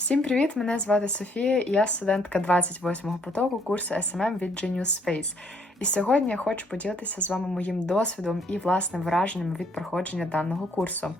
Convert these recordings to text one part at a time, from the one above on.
Всім привіт! Мене звати Софія, і я студентка 28-го потоку курсу SMM від Genius Space. І сьогодні я хочу поділитися з вами моїм досвідом і власним враженням від проходження даного курсу.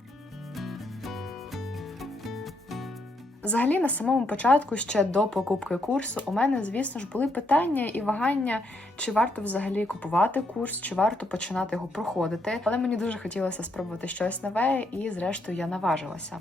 Взагалі, на самому початку, ще до покупки курсу, у мене, звісно ж, були питання і вагання, чи варто взагалі купувати курс, чи варто починати його проходити. Але мені дуже хотілося спробувати щось нове, і зрештою я наважилася.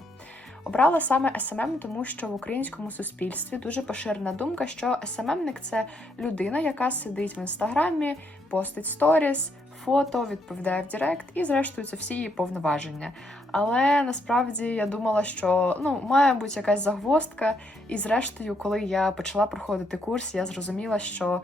Обрала саме SMM, тому що в українському суспільстві дуже поширена думка, що SMM-ник – це людина, яка сидить в інстаграмі, постить сторіс, фото, відповідає в Директ, і зрештою це всі її повноваження. Але насправді я думала, що ну має бути якась загвоздка. І зрештою, коли я почала проходити курс, я зрозуміла, що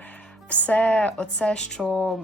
все оце, що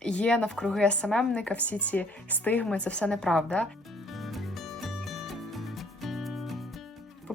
є навкруги СММника, всі ці стигми, це все неправда.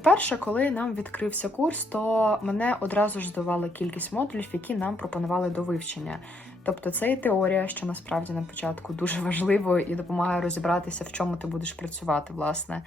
По-перше, коли нам відкрився курс, то мене одразу ж здавала кількість модулів, які нам пропонували до вивчення. Тобто це і теорія, що насправді на початку дуже важливо і допомагає розібратися, в чому ти будеш працювати, власне.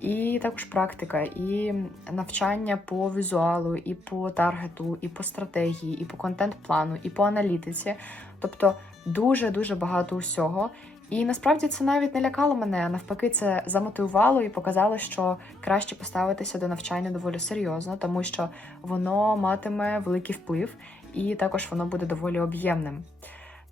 І також практика, і навчання по візуалу, і по таргету, і по стратегії, і по контент-плану, і по аналітиці. Тобто дуже-дуже багато усього. І насправді це навіть не лякало мене, а навпаки, це замотивувало і показало, що краще поставитися до навчання доволі серйозно, тому що воно матиме великий вплив, і також воно буде доволі об'ємним.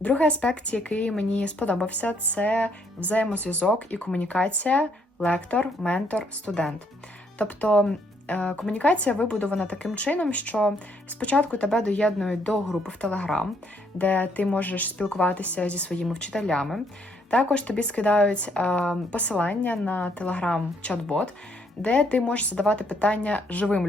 Другий аспект, який мені сподобався, це взаємозв'язок і комунікація лектор, ментор, студент. Тобто е, комунікація вибудована таким чином, що спочатку тебе доєднують до групи в Телеграм, де ти можеш спілкуватися зі своїми вчителями. Також тобі скидають е, посилання на телеграм-чат-бот, де ти можеш задавати питання живим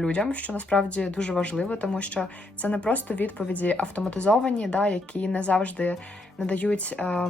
людям, що насправді дуже важливо, тому що це не просто відповіді автоматизовані, да, які не завжди надають. Е,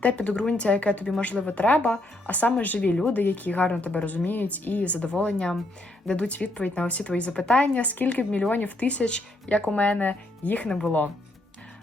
те підґрунтя, яке тобі можливо треба, а саме живі люди, які гарно тебе розуміють, і з задоволенням дадуть відповідь на усі твої запитання, скільки б мільйонів тисяч, як у мене, їх не було.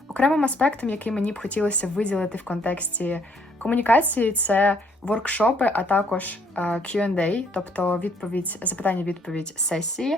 Окремим аспектом, який мені б хотілося виділити в контексті комунікації, це воркшопи, а також е, Q&A, тобто відповідь, запитання-відповідь сесії,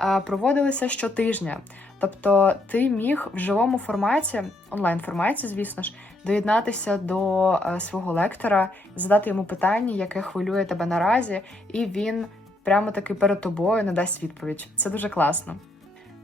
е, проводилися щотижня. Тобто, ти міг в живому форматі, онлайн форматі, звісно ж, доєднатися до е, свого лектора, задати йому питання, яке хвилює тебе наразі, і він прямо таки перед тобою надасть відповідь. Це дуже класно.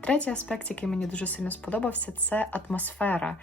Третій аспект, який мені дуже сильно сподобався, це атмосфера.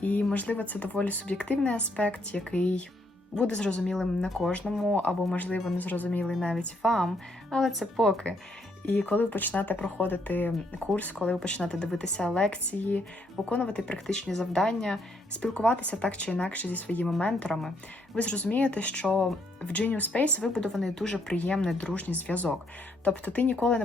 І, можливо, це доволі суб'єктивний аспект, який буде зрозумілим не кожному, або, можливо, не зрозумілий навіть вам, але це поки. І коли ви почнете проходити курс, коли ви почнете дивитися лекції, виконувати практичні завдання, спілкуватися так чи інакше зі своїми менторами, ви зрозумієте, що в Genius Space вибудований дуже приємний дружній зв'язок. Тобто ти ніколи не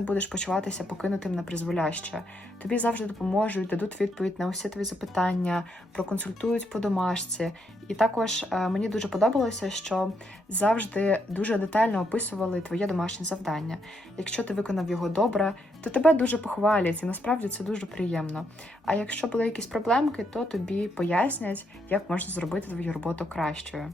будеш почуватися покинутим на призволяще. Тобі завжди допоможуть, дадуть відповідь на усі твої запитання, проконсультують по домашці. І також е, мені дуже подобалося, що завжди дуже детально описували твоє домашнє завдання. Якщо ти виконав його добре, то тебе дуже похвалять, і насправді це дуже приємно. А якщо були якісь проблемки, то тобі пояснять, як можна зробити твою роботу кращою.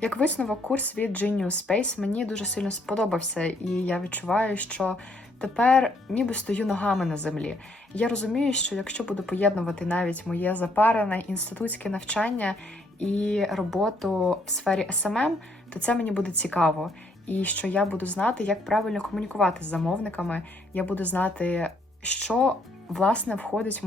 Як висновок, курс від Genius Space мені дуже сильно сподобався, і я відчуваю, що тепер ніби стою ногами на землі. Я розумію, що якщо буду поєднувати навіть моє запарене інститутське навчання і роботу в сфері SMM, то це мені буде цікаво. І що я буду знати, як правильно комунікувати з замовниками, я буду знати, що власне входить в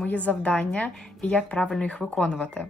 мої завдання і як правильно їх виконувати.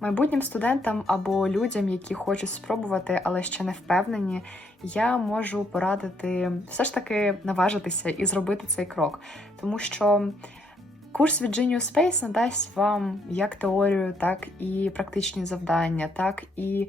Майбутнім студентам або людям, які хочуть спробувати, але ще не впевнені, я можу порадити все ж таки наважитися і зробити цей крок, тому що курс від Genius Space надасть вам як теорію, так і практичні завдання, так і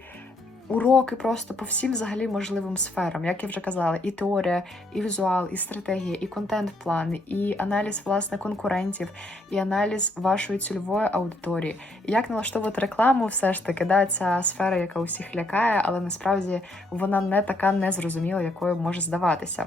уроки просто по всім взагалі можливим сферам, як я вже казала, і теорія, і візуал, і стратегія, і контент-план, і аналіз власне конкурентів, і аналіз вашої цільової аудиторії. І як налаштовувати рекламу, все ж таки, да, ця сфера, яка усіх лякає, але насправді вона не така незрозуміла, якою може здаватися.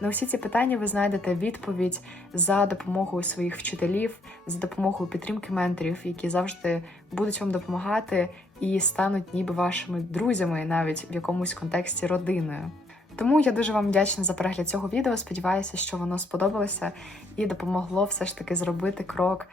На усі ці питання ви знайдете відповідь за допомогою своїх вчителів, за допомогою підтримки менторів, які завжди будуть вам допомагати і стануть ніби вашими друзями, навіть в якомусь контексті родиною. Тому я дуже вам вдячна за перегляд цього відео. Сподіваюся, що воно сподобалося і допомогло все ж таки зробити крок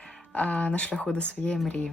на шляху до своєї мрії.